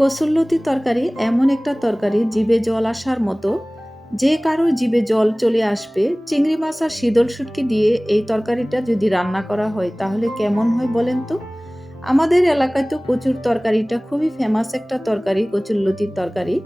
কসুল্লতি তরকারি এমন একটা তরকারি জিভে জল আসার মতো, যে কারও জিভে জল চলে আসবে, চিংড়ি মাছ আর শীতল শুটকি দিয়ে এই তরকারিটা যদি রান্না করা হয় তাহলে কেমন হয় বলেন তো? আমাদের এলাকায় তো কচুর তরকারিটা খুবই ফেমাস একটা তরকারি, কচুল্লতির তরকারি।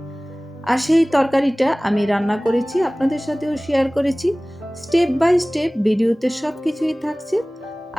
আর সেই তরকারিটা আমি রান্না করেছি, আপনাদের সাথেও শেয়ার করেছি। স্টেপ বাই স্টেপ ভিডিওতে সব কিছুই থাকছে।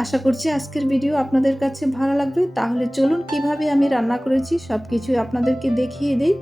আশা করছি আজকের ভিডিও আপনাদের কাছে ভালো লাগবে। তাহলে চলুন কীভাবে আমি রান্না করেছি সব কিছুই আপনাদেরকে দেখিয়ে দিই।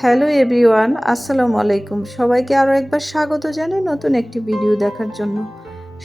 হ্যালো এভরিওয়ান আসসালামু আলাইকুম। সবাইকে আরও একবার স্বাগত জানাই নতুন একটি ভিডিও দেখার জন্য।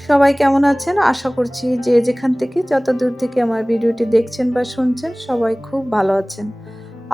সবাই কেমন আছেন? আশা করছি যে যেখান থেকে যত দূর থেকে আমার ভিডিওটি দেখছেন বা শুনছেন, সবাই খুব ভালো আছেন।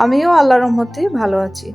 আমিও আল্লাহ রহমতে ভালো আছি।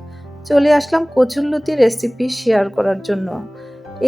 চলে আসলাম কচুরলতি রেসিপি শেয়ার করার জন্য।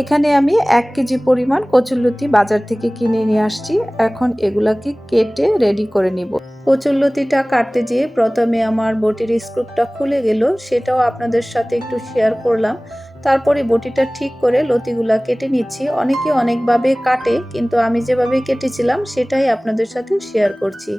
এখানে আমি এক কেজি পরিমাণ কচুরলতি বাজার থেকে কিনে নিয়ে আসছি। এখন এগুলাকে কেটে রেডি করে নিব। কচুরলতিটা কাটতে যেয়ে প্রথমে আমার বটির স্ক্রুপটা খুলে গেল। সেটাও আপনাদের সাথে একটু শেয়ার করলাম। তারপরে বটিটা ঠিক করে লতিগুলা কেটে নিচ্ছি। অনেকে অনেকভাবে কাটে, কিন্তু আমি যেভাবে কেটেছিলাম, সেটাই আপনাদের সাথে শেয়ার করছি।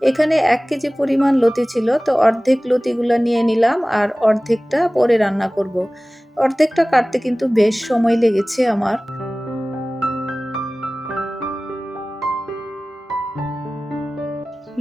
এখানে এক কেজি পরিমাণ লতি ছিল, তো অর্ধেক লতিগুলা নিয়ে নিলাম আর অর্ধেকটা পরে রান্না করব। অর্ধেকটা কাটতে কিন্তু বেশ সময় লেগেছে আমার।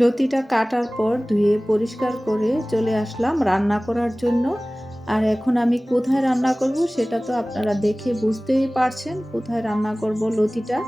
লতিটা কাটার পর ধুয়ে পরিষ্কার করে চলে আসলাম রান্না করার জন্য। আর এখন আমি কোথায় রান্না করব সেটা তো আপনারা দেখে বুঝতেই পারছেন কোথায় রান্না করব লতিটা।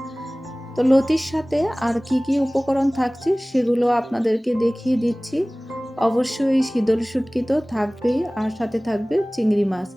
তো লতির সাথে আর কি কি উপকরণ থাকছে সেগুলো আপনাদেরকে দেখিয়ে দিচ্ছি। অবশ্যই শীতল শুটকি তো থাকবেই, আর সাথে থাকবে চিংড়ি মাছ।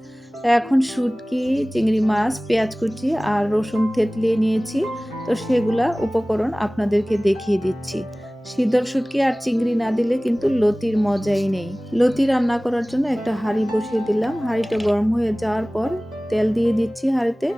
এখন শুটকি, চিংড়ি মাছ, পেঁয়াজ কুচি আর রসুন থেতলিয়ে নিয়েছি। তো সেগুলা উপকরণ আপনাদেরকে দেখিয়ে দিচ্ছি। শীতল শুটকি আর চিংড়ি না দিলে কিন্তু লতির মজাই নেই। লতি রান্না করার জন্য একটা হাঁড়ি বসিয়ে দিলাম। হাঁড়িটা গরম হয়ে যাওয়ার পর তেল দিয়ে দিচ্ছি হাঁড়িতে।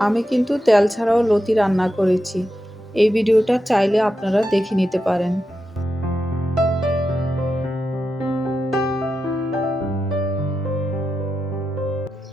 আমি কিন্তু তেল ছাড়াও লতি রান্না করেছি। এই ভিডিওটা চাইলে আপনারা দেখে নিতে পারেন।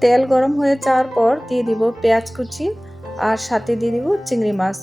তেল গরম হয়ে যাওয়ার পর দিয়ে দিব পেঁয়াজ কুচি আর সাথে দিয়ে দিব চিংড়ি মাছ।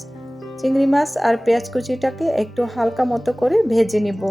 চিংড়ি মাছ আর পেঁয়াজ কুচিটাকে একটু হালকা মতো করে ভেজে নিব।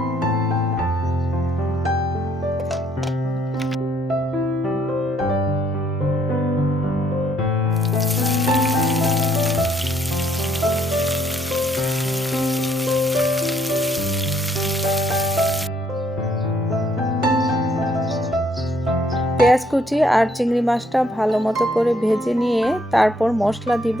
পেঁয়াজ কুচি আর চিংড়ি মাছটা ভালো মতো করে ভেজে নিয়ে তারপর মশলা দিব।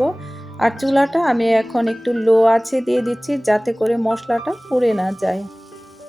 আর চুলাটা আমি এখন একটু লো আছে দিয়ে দিচ্ছি যাতে করে মশলাটা পুড়ে না যায়।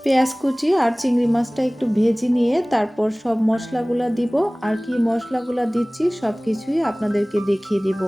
পেঁয়াজ কুচি আর চিংড়ি মাছটা একটু ভেজে নিয়ে তারপর সব মশলাগুলো দিব। আর কি মশলাগুলো দিচ্ছি সব কিছুই আপনাদেরকে দেখিয়ে দিব।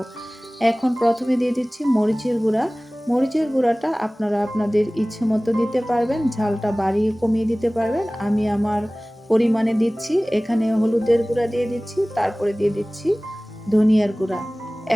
এখন প্রথমে দিয়ে দিচ্ছি মরিচের গুঁড়া। মরিচের গুঁড়াটা আপনারা আপনাদের ইচ্ছে মতো দিতে পারবেন, ঝালটা বাড়িয়ে কমিয়ে দিতে পারবেন। আমি আমার পরিমাণে দিচ্ছি, এখানে হলুদের গুঁড়া দিয়ে দিচ্ছি, তারপরে দিয়ে দিচ্ছি ধনিয়ার গুঁড়া।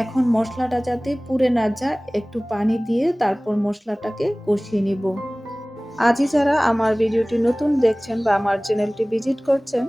এখন মশলাটা যাতে পুড়ে না যায়, একটু পানি দিয়ে তারপর মশলাটাকে কষিয়ে নিব। আজই যারা আমার ভিডিওটি নতুন দেখছেন বা আমার চ্যানেলটি ভিজিট করছেন,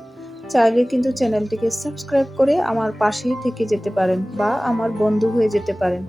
চাইলে কিন্তু চ্যানেলটিকে সাবস্ক্রাইব করে আমার পাশেই থেকে যেতে পারেন বা আমার বন্ধু হয়ে যেতে পারেন।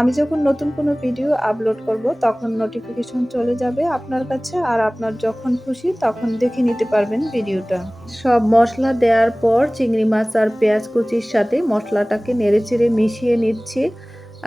আমি যখন নতুন কোনো ভিডিও আপলোড করব, তখন নোটিফিকেশন চলে যাবে আপনার কাছে আর আপনার যখন খুশি তখন দেখে নিতে পারবেন ভিডিওটা। সব মশলা দেওয়ার পর চিংড়ি মাছ আর পেঁয়াজ কুচির সাথে মশলাটাকে নেড়েচেড়ে মিশিয়ে নিচ্ছি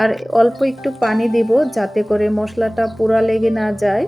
আর অল্প একটু পানি দিব যাতে করে মশলাটা পোড়া লেগে না যায়।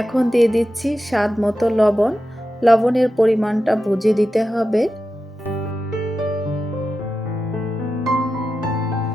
এখন দিয়ে দিচ্ছি স্বাদ মতো লবণ। লবণের পরিমাণটা বুঝে দিতে হবে।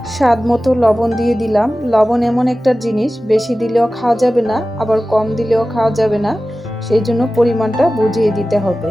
স্বাদ মতো লবণ দিয়ে দিলাম। লবণ এমন একটা জিনিস, বেশি দিলেও খাওয়া যাবে না, আবার কম দিলেও খাওয়া যাবে না। সেই জন্য পরিমাণটা বুঝিয়ে দিতে হবে।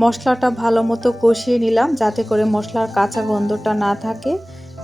মশলাটা ভালো মতো কষিয়ে নিলাম, যাতে করে মশলার কাঁচা গন্ধটা না থাকে।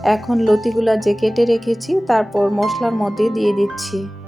এখন লতিগুলা যে কেটে রেখেছি, তারপর মশলার মধ্যে দিয়ে দিচ্ছি।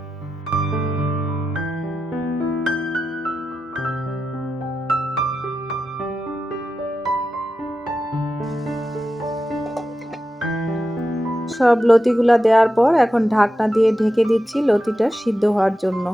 সব লতিগুলা দেওয়ার পর এখন ঢাকনা দিয়ে ঢেকে দিচ্ছি লতিটা সিদ্ধ হওয়ার জন্য।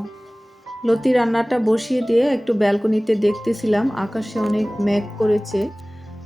লতি রান্নাটা বসিয়ে দিয়ে একটু ব্যালকনিতে দেখতেছিলাম, আকাশে অনেক মেঘ করেছে।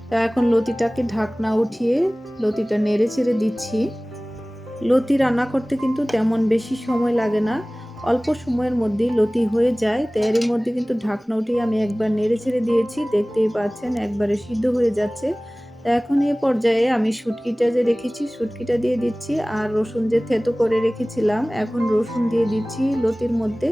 তা এখন লতিটাকে ঢাকনা উঠিয়ে লতিটা নেড়ে চেড়ে দিচ্ছি। লতি রান্না করতে কিন্তু তেমন বেশি সময় লাগে না। অল্প সময়ের মধ্যেই লতি হয়ে যায়, তো এরই মধ্যে কিন্তু ঢাকনা উঠিয়ে আমি একবার নেড়ে ছেড়ে দিয়েছি, দেখতেই পাচ্ছেন একবারে সিদ্ধ হয়ে যাচ্ছে। তো এখন এই পর্যায়ে আমি শুটকিটা যে রেখেছি, শুটকিটা দিয়ে দিচ্ছি আর রসুন যে থেতো করে রেখেছিলাম, এখন রসুন দিয়ে দিচ্ছি লতির মধ্যে।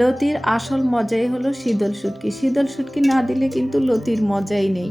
লতির আসল মজাই হলো শীতল শুটকি। শীতল শুটকি না দিলে কিন্তু লতির মজাই নেই।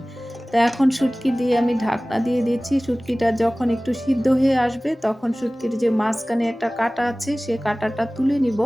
তো এখন শুটকি দিয়ে আমি ঢাকনা দিয়ে দিচ্ছি। শুটকিটা যখন একটু সিদ্ধ হয়ে আসবে, তখন শুটকির যে মাঝখানে একটা কাটা আছে, সে কাটাটা তুলে নিব।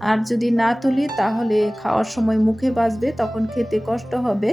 আর যদি না তুলি, তাহলে খাওয়ার সময় মুখে বাজবে তখন খেতে কষ্ট হবে।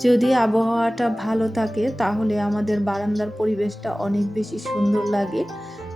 যদি আবহাওয়াটা ভালো থাকে, তাহলে আমাদের বারান্দার পরিবেশটা অনেক বেশি সুন্দর লাগে।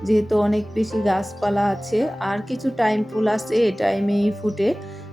যেহেতু অনেক বেশি গাছপালা আছে, আর কিছু টাইম ফুল আছে, এ টাইমেই ফুটে।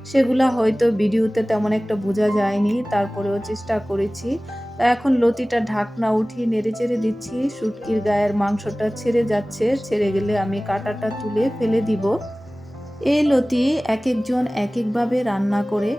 সেগুলা হয়তো ভিডিওতে তেমন একটা বোঝা যায়নি, তারপরেও চেষ্টা করেছি। তা এখন লতিটা ঢাকনা উঠিয়ে নেড়ে চেড়ে দিচ্ছি, শুটকির গায়ের মাংসটা ছেড়ে যাচ্ছে, ছেড়ে গেলে আমি কাটাটা তুলে ফেলে দিব। এই লতি এক একজন এক একভাবে রান্না করে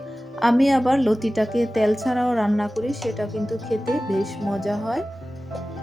আমি আবার লতিটাকে তেল ছাড়াও রান্না করি, সেটা কিন্তু খেতে বেশ মজা হয়।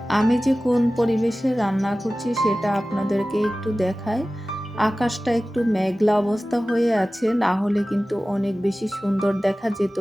আমি যে কোন পরিবেশে রান্না করছি সেটা আপনাদেরকে একটু দেখাই। আকাশটা একটু মেঘলা অবস্থা হয়ে আছে, না হলে কিন্তু অনেক বেশি সুন্দর দেখা যেত।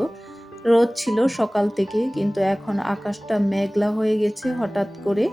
রোদ ছিল সকাল থেকে কিন্তু এখন আকাশটা মেঘলা হয়ে গেছে হঠাৎ করে।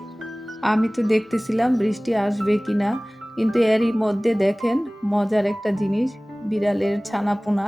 আমি তো দেখতেছিলাম বৃষ্টি আসবে কি না কিন্তু এরই মধ্যে দেখেন, মজার একটা জিনিস, বিড়ালের ছানাপোনা।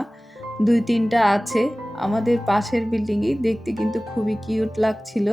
দুই তিনটা আছে। আমাদের পাশের বিল্ডিংয়ে দেখতে কিন্তু খুবই কিউট লাগছিল।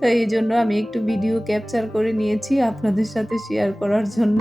তো এই জন্য আমি একটু ভিডিও ক্যাপচার করে নিয়েছি আপনাদের সাথে শেয়ার করার জন্য।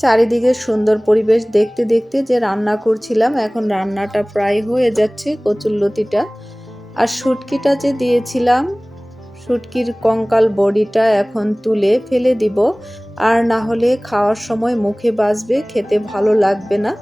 চারিদিকে সুন্দর পরিবেশ দেখতে দেখতে যে রান্না করছিলাম, এখন রান্নাটা প্রায় হয়ে যাচ্ছে কচুরলতিটা। আর শুটকিটা যে দিয়েছিলাম শুটকির কঙ্কাল বডিটা এখন তুলে ফেলে দিব। আর না হলে খাওয়ার সময় মুখে বাজবে, খেতে ভালো লাগবে না।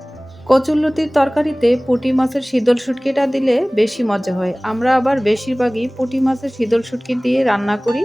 কচুল্লতির তরকারিতে পুঁটি মাছের শীতল শুটকিটা দিলে বেশি মজা হয়। আমরা আবার বেশিরভাগই পুঁটি মাছের শীতল শুটকি দিয়ে রান্না করি।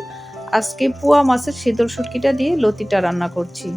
আজকে পুয়া মাছের শীতল শুটকিটা দিয়ে লতিটা রান্না করছি।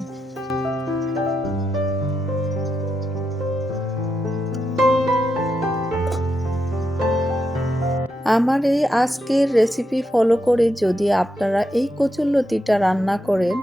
আমার এই আজকের রেসিপি ফলো করে যদি আপনারা এই কচুরলতিটা রান্না করেন,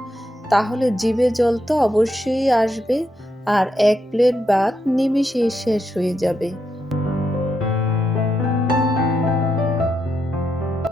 তাহলে জিভে জল তো অবশ্যই আসবে আর এক প্লেট ভাত নিমিশেই শেষ হয়ে যাবে।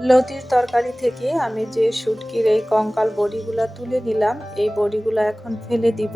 লতির তরকারি থেকে আমি যে শুটকির এই কঙ্কাল বডিগুলো তুলে নিলাম, এই বডিগুলো এখন ফেলে দিব।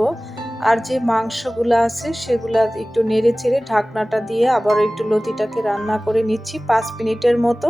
আর যে মাংসগুলো আছে, সেগুলো একটু নেড়ে চেড়ে ঢাকনাটা দিয়ে আবার একটু লতিটাকে রান্না করে নিচ্ছি পাঁচ মিনিটের মতো।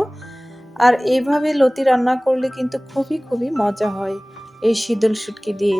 আর এইভাবে লতি রান্না করলে কিন্তু খুবই খুবই মজা হয় এই শীতল শুটকি দিয়ে।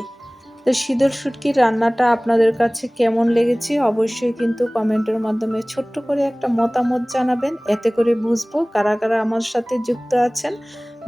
তো শীতল শুটকির রান্নাটা আপনাদের কাছে কেমন লেগেছে অবশ্যই কিন্তু কমেন্টের মাধ্যমে ছোট্ট করে একটা মতামত জানাবেন। এতে করে বুঝব কারা কারা আমার সাথে যুক্ত আছেন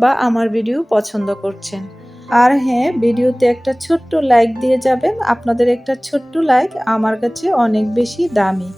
বা আমার ভিডিও পছন্দ করছেন। আর হ্যাঁ ভিডিওতে একটা ছোট্ট লাইক দিয়ে যাবেন। আপনাদের একটা ছোট্ট লাইক আমার কাছে অনেক বেশি দামি।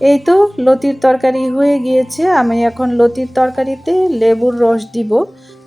এই তো লতির তরকারি হয়ে গিয়েছে। আমি এখন লতির তরকারিতে লেবুর রস দিব।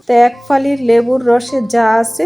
তো এক ফালির লেবুর রসে যা আছে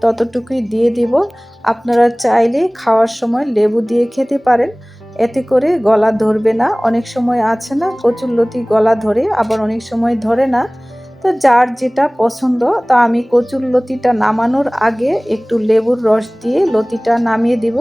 ততটুকুই দিয়ে দিব। আপনারা চাইলে খাওয়ার সময় লেবু দিয়ে খেতে পারেন। এতে করে গলা ধরবে না। অনেক সময় আছে না কচুরলতি গলা ধরে, আবার অনেক সময় ধরে না। তো যার যেটা পছন্দ, তা আমি কচুর লতিটা নামানোর আগে একটু লেবুর রস দিয়ে লতিটা নামিয়ে দিব।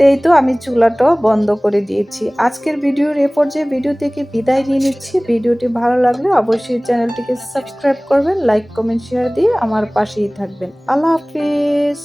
তো এই তো আমি চুলাটাও বন্ধ করে দিয়েছি। আজকের ভিডিওর এ পর্যায়ে ভিডিও থেকে বিদায় নিয়ে নিচ্ছি। ভিডিওটি ভালো লাগলে অবশ্যই চ্যানেলটিকে সাবস্ক্রাইব করবেন, লাইক, কমেন্ট, শেয়ার দিয়ে আমার পাশেই থাকবেন। আল্লাহ হাফিজ।